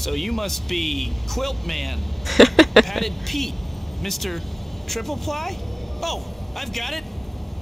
So you must be Quilt Man, Padded Pete, Mr. Triple Ply? Oh, I've got it.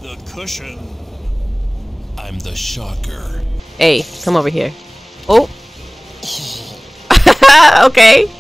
The cushion. I'm the shocker. Hey, come over here. Oh. okay.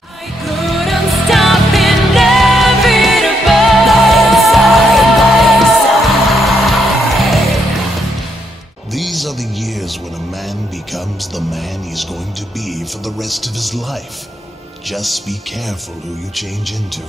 Becomes the man he's going to be for the rest of his life. Just be careful who you change into.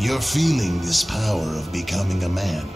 You're feeling this power of becoming a man,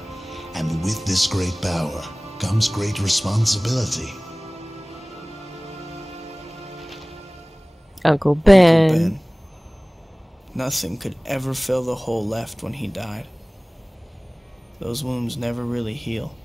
and with this great power comes great responsibility. Uncle Ben. Uncle Ben. Nothing could ever fill the hole left when he died. Those wounds never really heal.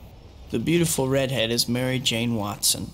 The beautiful redhead is Mary Jane Watson.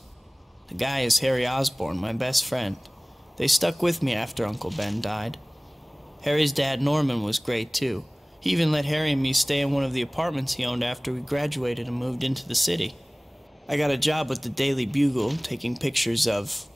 The guy is Harry Osborn, my best friend. They stuck with me after Uncle Ben died. Harry's dad, Norman, was great too. He even let Harry and me stay in one of the apartments he owned after we graduated and moved into the city. I got a job with the Daily Bugle, taking pictures of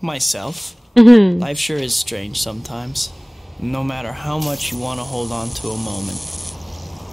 myself. Mm-hmm. Life sure is strange sometimes. No matter how much you want to hold on to a moment,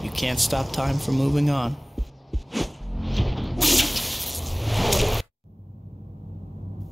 you can't stop time from moving on.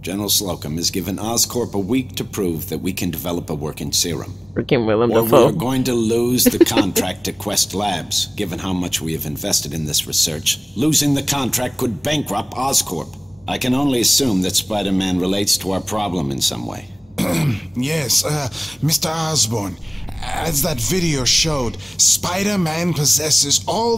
General Slocum has given Oscorp a week to prove that we can develop a working serum. Freaking Willem Or We're going to lose the contract to Quest Labs, given how much we have invested in this research. Losing the contract could bankrupt Oscorp. I can only assume that Spider Man relates to our problem in some way. Yes, uh, Mr. Osborn. As that video showed, Spider Man possesses all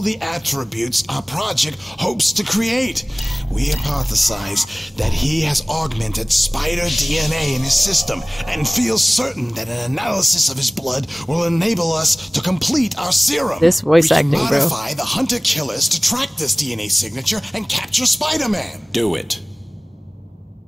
the attributes our project hopes to create. We hypothesize that he has augmented spider DNA in his system and feel certain that an analysis of his blood will enable us to complete our serum. This voice we can acting, bro. modify the hunter killers to track this DNA signature and capture Spider Man. Do it.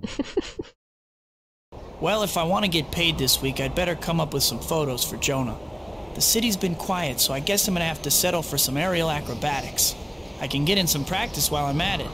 Well, if I want to get paid this week, I'd better come up with some photos for Jonah. The city's been quiet, so I guess I'm gonna have to settle for some aerial acrobatics. I can get in some practice while I'm at it.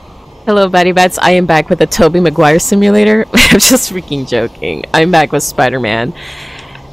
Hello, Batty Bats. I am back with the Tobey Maguire simulator. I'm just freaking joking. I'm back with Spider Man.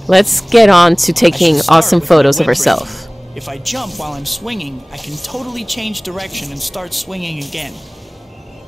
Let's get on to taking awesome photos of herself. If I jump while I'm swinging, I can totally change direction and start swinging again.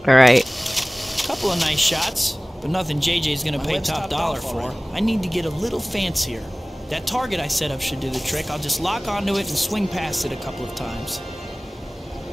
Alright. A Couple of nice shots, but nothing JJ's gonna pay top dollar for. I need to get a little fancier. That target I set up should do the trick. I'll just lock onto it and swing past it a couple of times.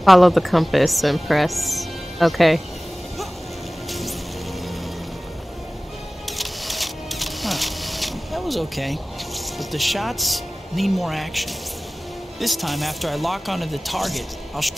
Follow the compass and press. Okay. That was okay, but the shots need more action. This time, after I lock onto the target, I'll sh-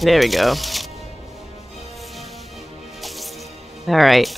There we go. Alright.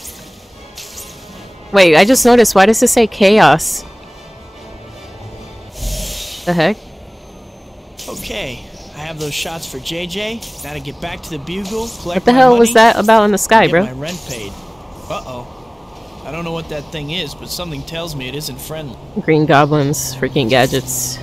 Wait, I just noticed. Why does it say chaos? The heck? Okay, I have those shots for JJ. Gotta get back to the bugle. Collect What the hell money, was that about in the sky, bro? my rent paid. Uh oh. I don't know what that thing is, but something tells me it isn't friendly. Green goblins, freaking gadgets.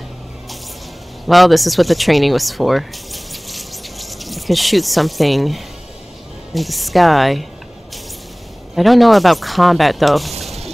Well, this is what the training was for. I can shoot something in the sky. I don't know about combat though.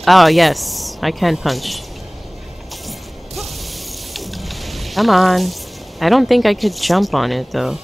Oh, yes, I can punch. Come on. I don't think I could jump on it though.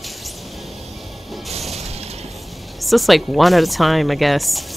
It's just like one at a time, I guess.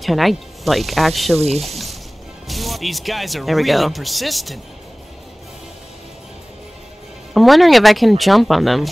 Can I, like, actually These guys are There we really go. persistent. I'm wondering if I can jump on them.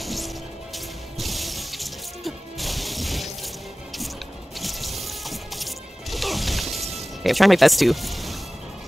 Okay, I'm trying my best to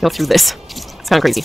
go through this. It's kind of crazy.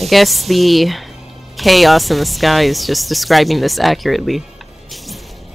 I guess the chaos in the sky is just describing this accurately.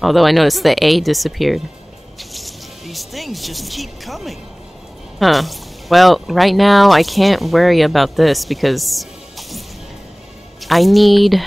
Although I noticed the A disappeared. These things just keep coming. Huh. Well, right now I can't worry about this because I need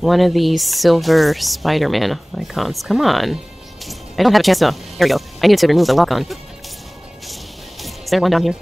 one of these silver Spider-Man icons. Come on. I don't have a chance to... There we go. I need to remove the lock-on. Is there one down here?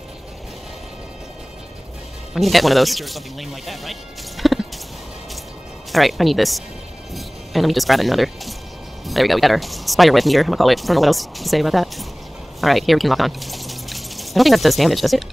I need to get one of those. Future or something lame like that, right? Alright, I need this. And let me just grab another. There we go, we got our spider web meter, I'm gonna call it. I don't know what else to say about that. Alright, here we can lock on. I don't think that does damage, does it?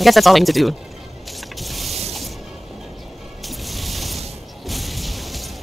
I guess that's all I need to do.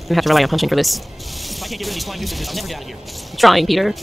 Gonna have to rely on punching for this. If I can't get rid of these flying nuisances, I'll never get out of here. I'm trying, Peter.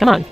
Come on.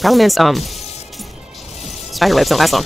Problem is, um, spider webs don't last long.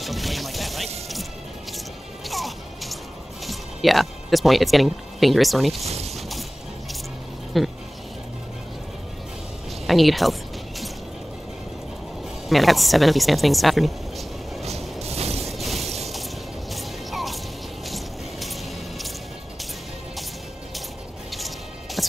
Yeah, at this point, it's getting dangerous for me. Hmm. I need health. Man, I got seven of these damn things after me.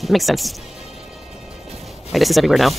Makes sense. Why this is everywhere now.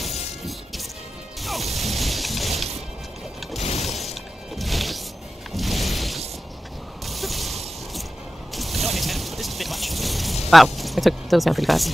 Wow, I took those down pretty fast.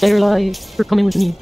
They're alive. They're coming with me.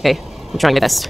Okay, I'm trying my best.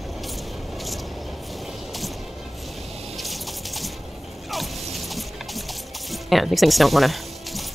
Man, these things don't want to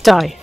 die.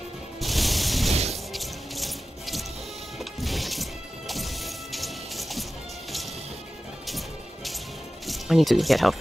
Need to get health.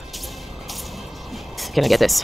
Can I get this?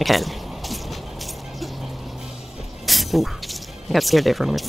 I can. Ooh, I got scared there for a moment.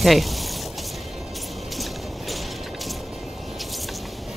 Okay.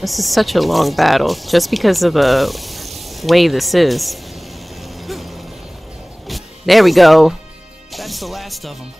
This is such a long battle, just because of the way this is. There we go. That's the last of them.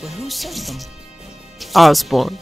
But who sent them? Osborn.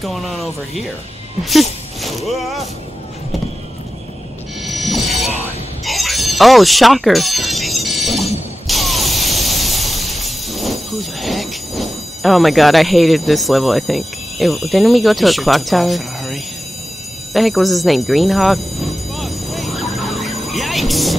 Going on over here? Oh, shocker. Who the heck? Oh my god, I hated this level, I think. It, didn't we go to He a sure clock tower? in a hurry. The heck was his name? Greenhawk? Yikes!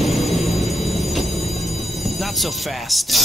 Not so fast.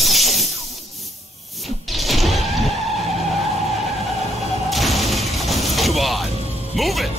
Move it!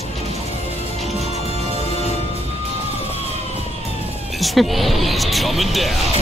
This wall is coming down.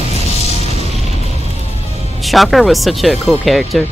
Shocker was such a cool character.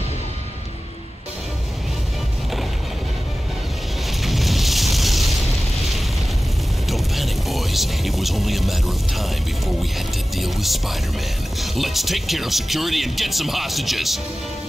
Don't panic, boys. It was only a matter of time before we had to deal with Spider-Man. Let's take care of security and get some hostages.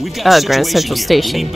We've got Uh, a Grand Central here. Station.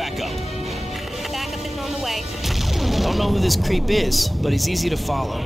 This creep is, but he's easy to follow.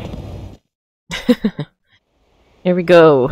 Here we go.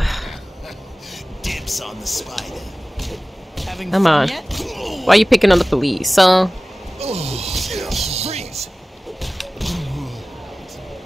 Dibs on the spider. Having Come on. yet? Why are you picking on the police, huh?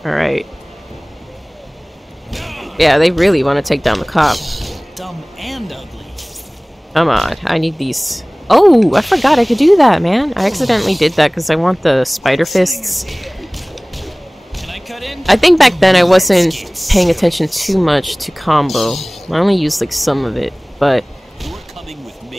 Alright. Yeah, they really want to take down the cop. Dumb and ugly. Come on, I need these. Oh, I forgot I could do that, man. I accidentally did that because I want the spider fists. I think back then I wasn't paying attention too much to combo. I only used like some of it, but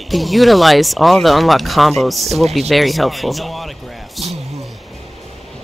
to utilize all the unlocked combos, it will be very helpful.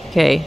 Okay.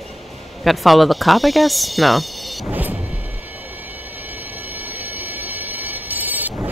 Gotta follow the cop, I guess? No.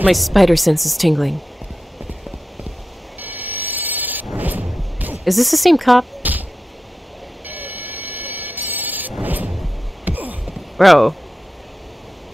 My spider sense is tingling. Is this the same cop? Bro.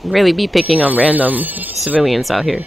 Really be picking on random civilians out here.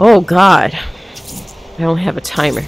Oh god. I don't have a timer.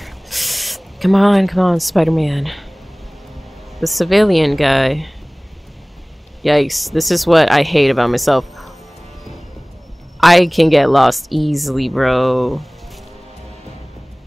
Come on, come on, Spider-Man. The civilian guy. Yikes, this is what I hate about myself. I can get lost easily, bro.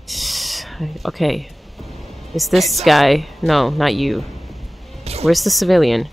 Okay. Is this guy? No, not you. Where's the civilian?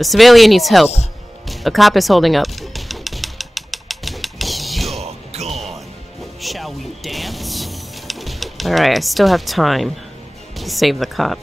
The civilian needs help. The cop is holding up. You're gone. Shall we dance? Alright, I still have time to save the cop.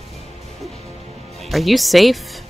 Are you safe?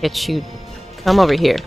Get you Come over here.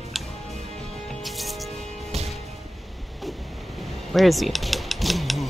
Where is he? Mm-hmm.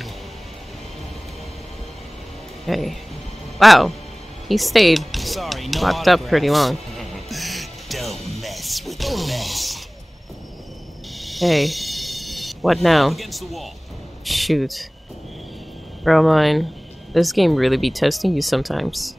Okay. Wow. He stayed Sorry, no locked up pretty long. Don't mess with the best. Hey. What now? Against the wall. Shoot. Bro mine. This game really be testing you sometimes.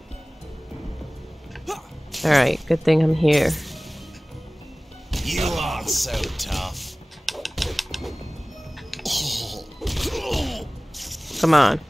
Alright, good thing I'm here. You aren't so tough. Come on.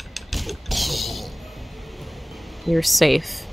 You're safe.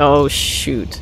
Oh shoot.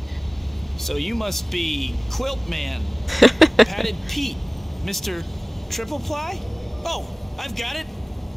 So you must be Quilt Man, Padded Pete, Mr. Triple Ply? Oh, I've got it.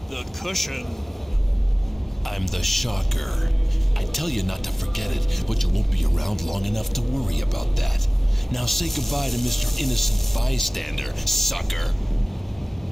The cushion. I'm the shocker. I tell you not to forget it, but you won't be around long enough to worry about that. Now say goodbye to Mr. Innocent Bystander, sucker.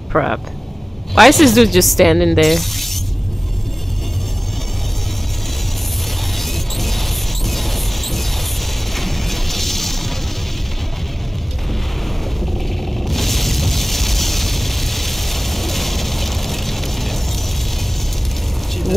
Crap. Why is this dude just standing there?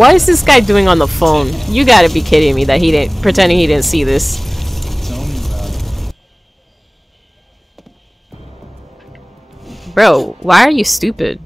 What is this guy doing on the phone? You gotta be kidding me that he didn't pretending he didn't see this. Bro, why are you stupid?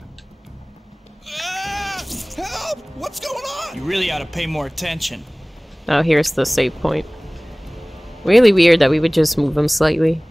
Help! What's going on? You really ought to pay more attention. Oh, here's the save point. Really weird that we would just move him slightly.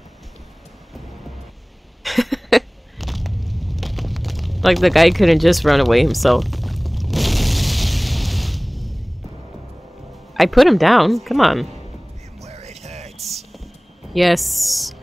like the guy couldn't just run away himself. I put him down. Come on. Yes.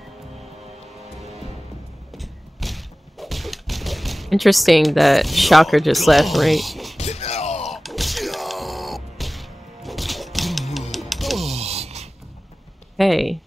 Interesting that Shocker just left, right? Hey.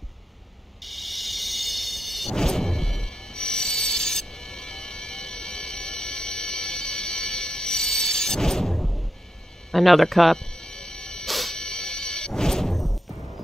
Another cop.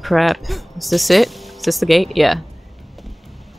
Crap. Is this it? Is this the gate? Yeah.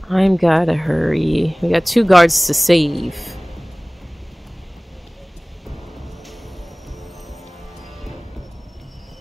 I'm gotta hurry. We got two guards to save.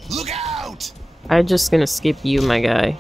Look out! I'm just gonna skip you, my guy.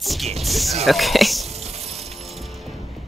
Let's get. Okay.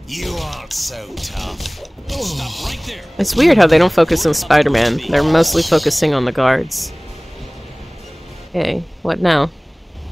You aren't so tough. Stop right there. It's weird how they don't focus on Spider-Man. They're mostly focusing on the guards. Okay, what now?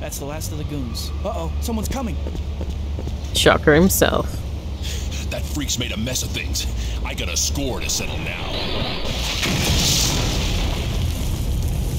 That's the last of the goons. Uh-oh, someone's coming. Shocker himself. That freak's made a mess of things. I got a score to settle now.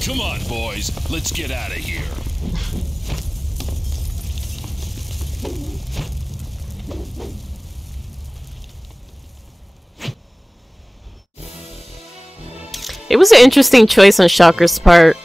Come on, boys. Let's get out of here. It was an interesting choice on Shocker's part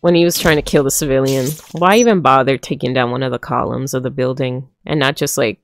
when he was trying to kill the civilian. Why even bother taking down one of the columns of the building and not just like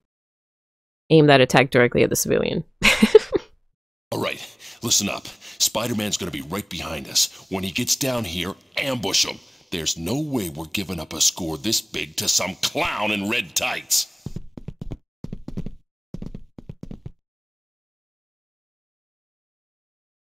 aim that attack directly at the civilian? All right, listen up. Spider-Man's gonna be right behind us. When he gets down here, ambush him. There's no way we're giving up a score this big to some clown in red tights.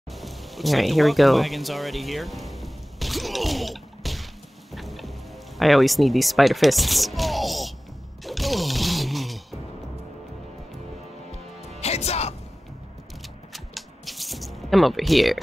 Looks Alright, like here we go. wagon's already here. I always need these spider fists. Heads up! Come over here.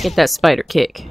Get that spider kick.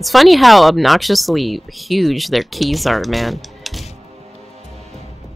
It's funny how obnoxiously huge their keys are, man.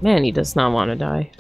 Man, he does not want to die.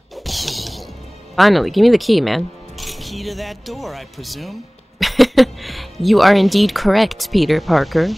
Finally, give me the key, man. Key to that door, I presume. You are indeed correct, Peter Parker.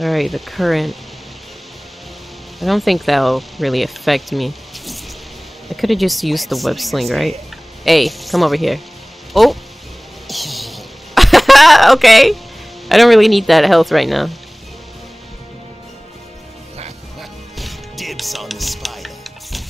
Alright, the current. I don't think that'll really affect me. I could have just used the web sling, right? Hey, come over here. Oh! okay! I don't really need that health right now. Dibs on the spider.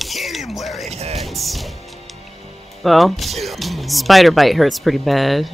Hit him where it hurts. Well, spider bite hurts pretty bad.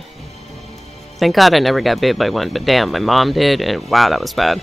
Thank God I never got bit by one, but damn, my mom did, and wow, that was bad.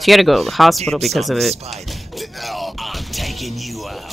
She had to go to the hospital Dibs because of the it. Spider. I'm taking you out.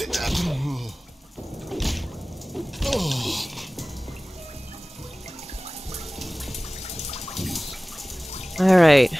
Alright.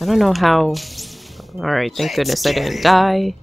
I don't know how... Alright, thank goodness I didn't die.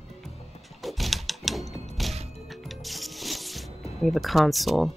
We have a console.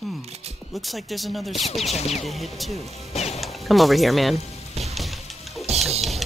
Hmm. Looks like there's another switch I need to hit too. Come over here, man.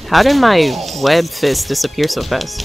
How did my web fist disappear so fast?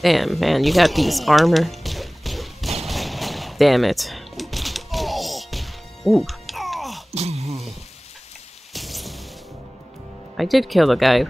Damn, man, you got these armor. Damn it. Ooh. I did kill the guy.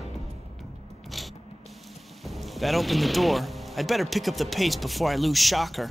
That opened the door. I'd better pick up the pace before I lose Shocker.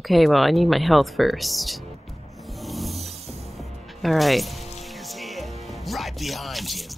Okay, well, I need my health first. Alright. Right behind you.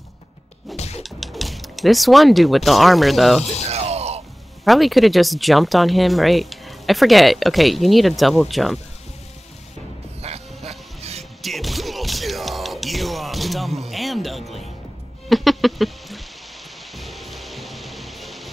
This one dude with the armor, though. Probably could have just jumped on him, right? I forget. Okay, you need a double jump.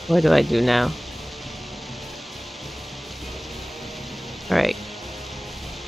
What do I do now? Alright.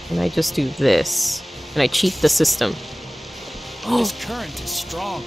And I just do this. And I cheat the system. This current is strong.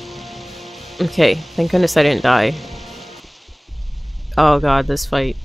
Okay, thank goodness I didn't die. Oh god, this fight.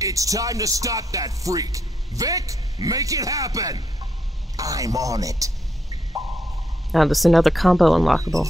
It's time to stop that freak. Vic, make it happen. I'm on it. Now there's another combo unlockable.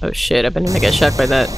Oh shit, I've been gonna get shocked by that.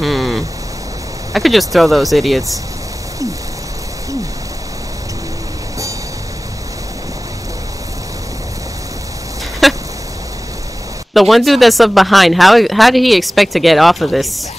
Hmm. I could just throw those idiots. the one dude that's up behind, how how did he expect to get off of this?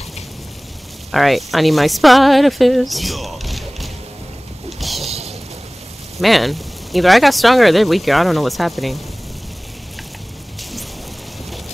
Alright, I need my spider fist. Man, either I got stronger or they're weaker. I don't know what's happening.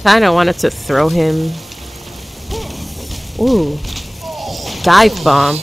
Kinda wanted to throw him. Ooh. Dive bomb.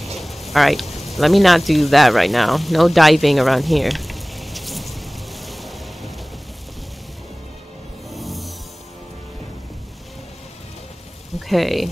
Alright, let me not do that right now. No diving around here. Okay.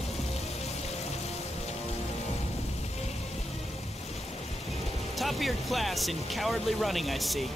Of your in cowardly running, I see.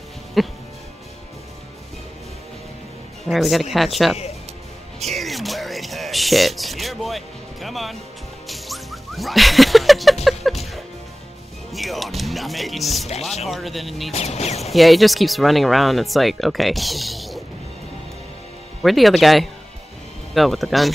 Alright, we gotta catch up. Hit him where it hurts. Shit. Here, boy. Come on. Right you. You're You're making this a lot harder than it needs to be. Yeah, he just keeps running around. It's like, okay. Where'd the other guy go with the gun?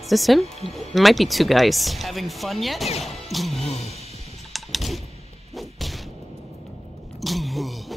Is this him? There might be two guys. Having fun yet?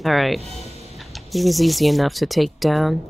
Alright. He was easy enough to take down.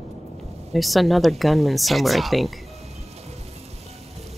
There's another gunman somewhere, I think.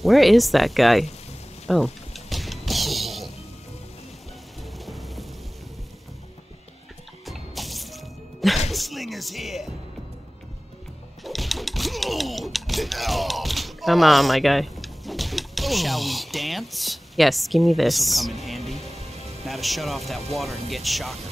Where is that guy? Oh. Slinger's here. Come on, my guy. Shall we dance? Yes, give me This'll come in handy. Now to shut off that water and get Shocker.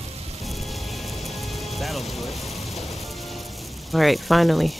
That'll do it. Alright, finally.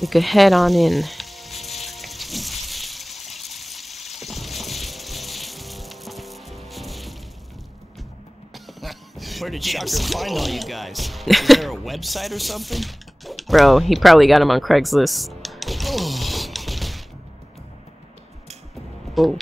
We could head on in. Where did Shocker find all you guys? Is there a website or something? Bro, he probably got him on Craigslist. Oh.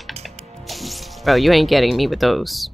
Bro, you ain't getting me with those.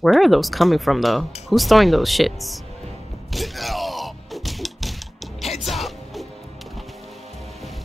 Where are those coming from, though? Who's throwing those shits? Heads up.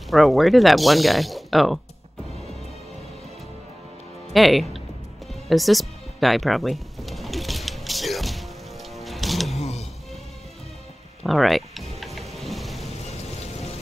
Bro, where did that one guy? Oh. Hey. Is this guy, probably? Alright.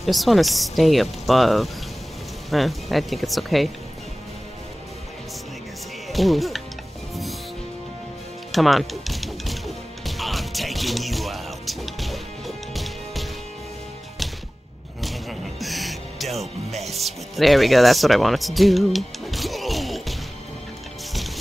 Just want to stay above. Eh, I think it's okay. Ooh. Come on. I'm taking you out. Don't mess with the There we go. That's what I wanted to do.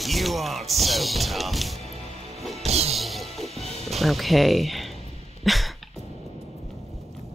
You aren't so tough. Okay.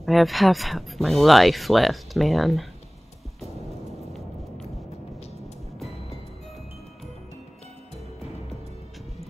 I have half of my life left, man.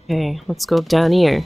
Okay, let's go down here.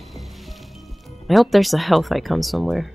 I hope there's a health icon somewhere.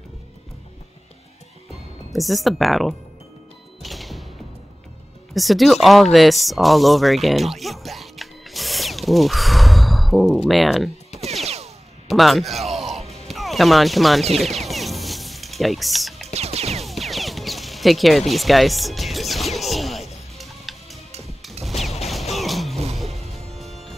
Is this the battle? Because to do all this all over again. Oof. Oh, man. Come on. Come on, come on, Peter. Yikes. Take care of these guys.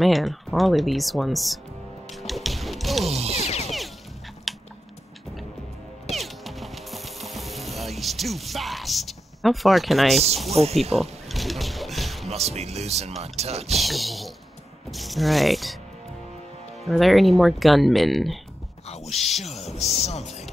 Man, all of these ones. Oh, he's too fast. How far can I pull people? Must be losing my touch. Alright. Are there any more gunmen? I was sure there was something.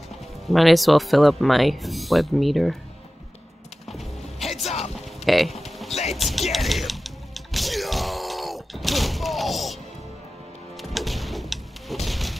Might as well fill up my web meter. Heads up! Okay.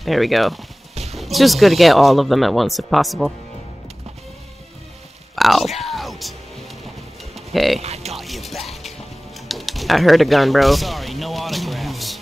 There we go. It's just good to get all of them at once if possible. Wow. Okay. I got your back. I heard a gun, bro. Sorry, no autographs.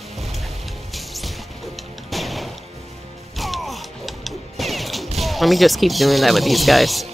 Let me just keep doing that with these guys.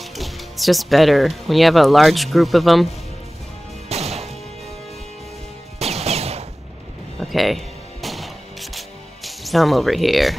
It's just better when you have a large group of them. Okay. Come over here.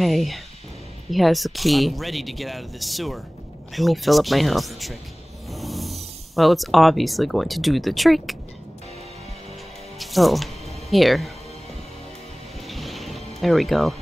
Okay. He has the key. I'm ready to get out of this sewer. I Let me fill up my health. Well, it's obviously going to do the trick. Oh, here. There we go.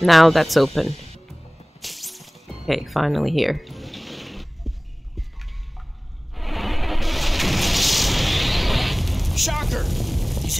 Now that's open. Okay, finally here.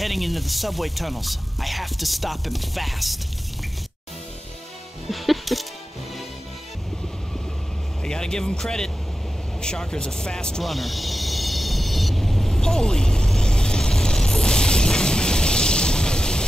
Heading into the subway tunnels. I have to stop him fast. I gotta give him credit. Shocker's a fast runner. Holy!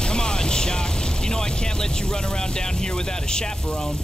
Come on, Shock. You know I can't let you run around down here without a chaperone.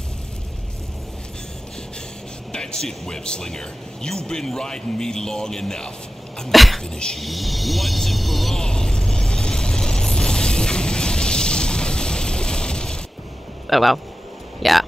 That's it, Webslinger. You've been riding me long enough. I'm gonna finish you once and for all. Oh wow. Yeah.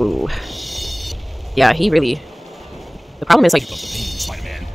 Ooh. Yeah, he really... The problem is, like, Keep up the pain, Spider-Man.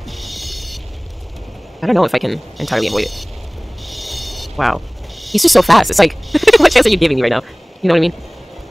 I don't know if I can entirely avoid it. Wow. He's just so fast. It's like, what chance are you giving me right now? You know what I mean?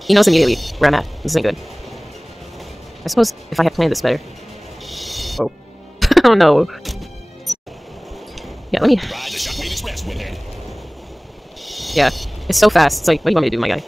He knows immediately where I'm at. This isn't good. I suppose if I had planned this better. Oh. oh no. Yeah, let me... Ride the Shockwave Express, Webhead. Yeah. It's so fast. It's like, what do you want me to do, my guy?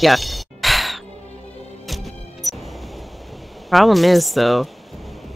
yeah. Problem is, though,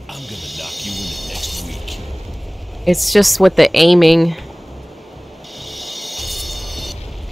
I'm gonna knock you in next week. It's just with the aiming.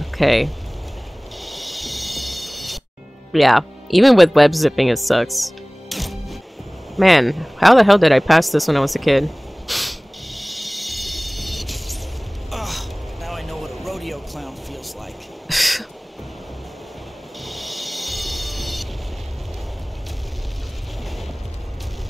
Okay. Yeah, even with web zipping it sucks. Man, how the hell did I pass this when I was a kid?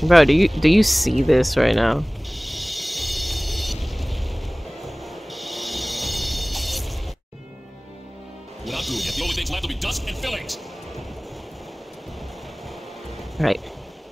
Bro, do you do you see this right now? Without it, the only things left will be dust and fillings. Alright.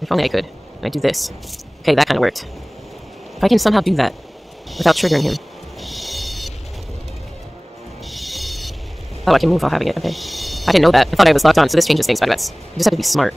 If only I could. I do this. Okay, that kind of worked. If I can somehow do that without triggering him. Oh, I can move while having it. Okay. I didn't know that. I thought I was locked on, so this changes things, Spider-Bats. You just have to be smart.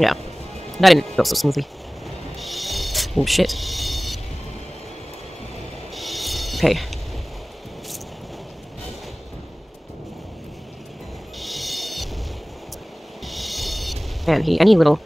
Yeah. That didn't go so smoothly. Oh, shit. Okay. Man, he, any little...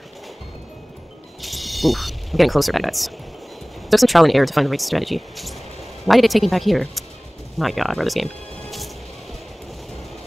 Ooh, I'm getting closer, bad guys. Took some trial and error to find the right strategy. Why did it take me back here? My god, where is this game.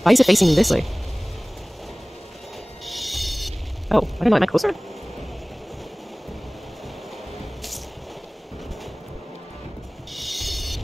Why is it facing me this way? Oh, I don't know, am I closer?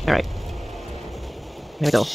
Alright. There we go.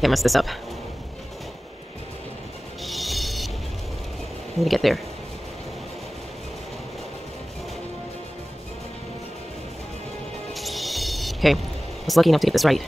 Can't mess this up. I'm gonna get there. Okay. I was lucky enough to get this right.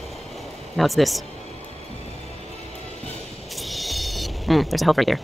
Now it's this. Hmm, there's a health right there.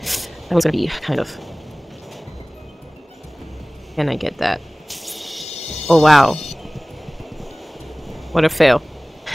That was gonna be kind of... Can I get that? Oh wow. What a fail.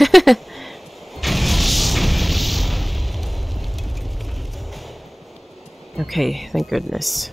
okay, thank goodness.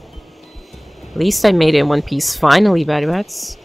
At least I made it in one piece. Finally, Bad Bats.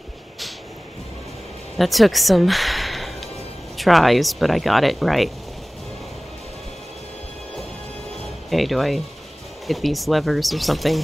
That took some tries, but I got it right. Okay, do I hit these levers or something?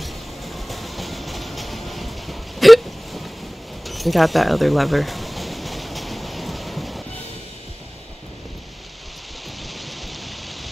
I got that other lever.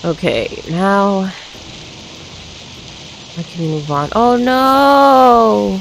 Okay, now I can move on. Oh no!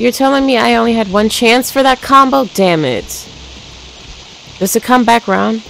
You're telling me I only had one chance for that combo? Damn it. Does it come back round?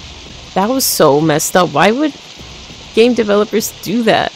That was so messed up. Why would game developers do that?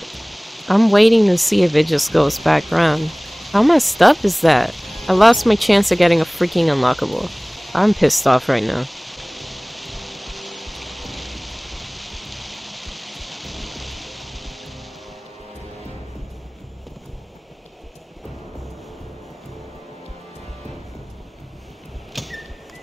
I'm waiting to see if it just goes back round. How messed up is that? I lost my chance of getting a freaking unlockable. I'm pissed off right now.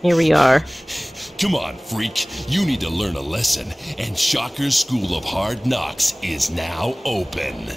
Here we are. Come on, freak. You need to learn a lesson, and Shocker's School of Hard Knocks is now open.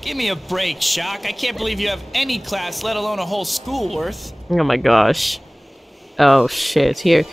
Give me a break, Shock. I can't believe you have any class, let alone a whole school worth. Oh my gosh. Oh shit, here.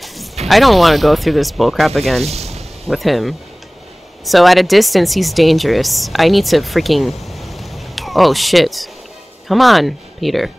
I don't want to go through this bullcrap again with him. So at a distance, he's dangerous. I need to freaking... Oh shit. Come on, Peter.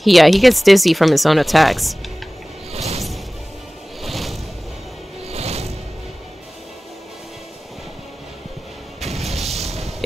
He, yeah, he gets dizzy from his own attacks.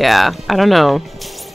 Yeah, I don't know.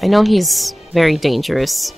I know he's very dangerous.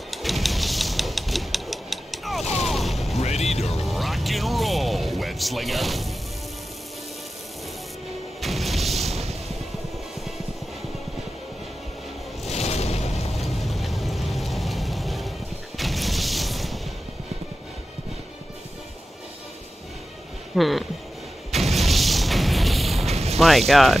God.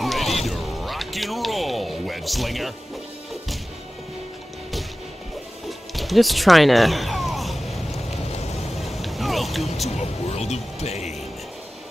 Ready to rock and roll, web slinger. Just trying to... Welcome to a world of pain.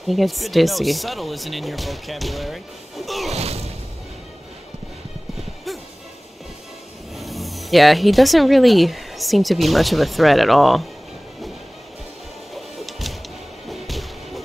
He gets Good to know dizzy. subtle isn't in your vocabulary. Yeah, he doesn't really seem to be much of a threat at all.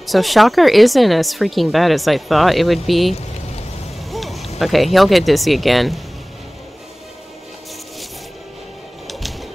So Shocker isn't as freaking bad as I thought it would be. Okay, he'll get dizzy again.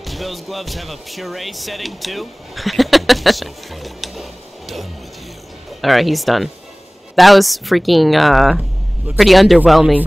Do those gloves have a puree setting too? so funny when I'm done with you. Alright, he's done. That was freaking, uh... Looks Pretty like your underwhelming.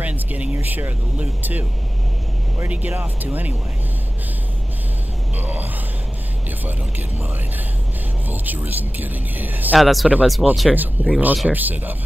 Oh, that's what it was, Vulture. There's a Green workshop Vulture. set up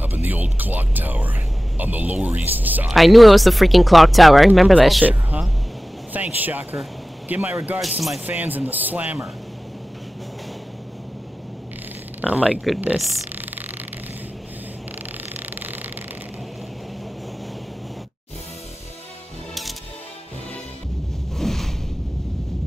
up in the old clock tower on the lower east side. I knew it was the freaking clock tower. I remember that shit. Huh? Thanks, Shocker. Give my regards to my fans in the Slammer. Oh my goodness.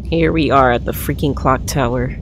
Here we are at the freaking clock tower.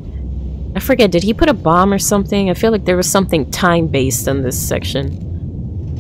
I forget, did he put a bomb or something? I feel like there was something time-based in this section.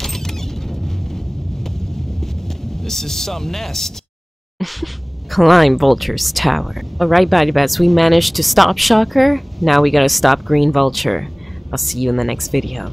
This is some nest. Climb Vulture's tower. Alright, Batty Bats, we managed to stop Shocker. Now we gotta stop Green Vulture. I'll see you in the next video.